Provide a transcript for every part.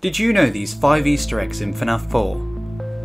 Did you know these 5 easter eggs in FNAF 4?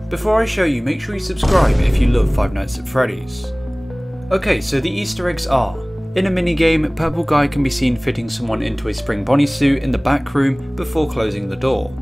Before I show you, make sure you subscribe if you love Five Nights at Freddy's. Okay, so the easter eggs are in a minigame, Purple Guy can be seen fitting someone into a spring Bonnie suit in the back room before closing the door.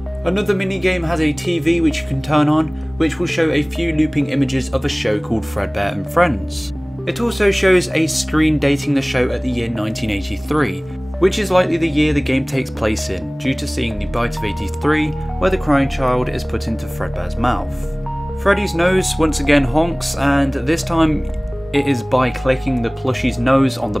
Another minigame has a TV which you can turn on, which will show a few looping images of a show called Fredbear and Friends. It also shows a screen dating the show at the year 1983, which is likely the year the game takes place in, due to seeing the bite of 83, where the crying child is put into Fredbear's mouth. Freddy's nose once again honks, and this time it is by clicking the plushie's nose on the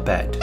bed.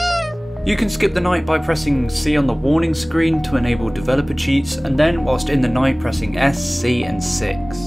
You can skip the night by pressing C on the warning screen to enable developer cheats, and then whilst in the night pressing S, C and 6.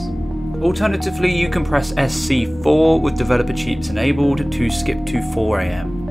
Alternatively, you can press SC4 with developer cheats enabled to skip to 4am.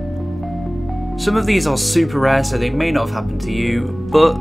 Some of these are super rare so they may not have happened to you, but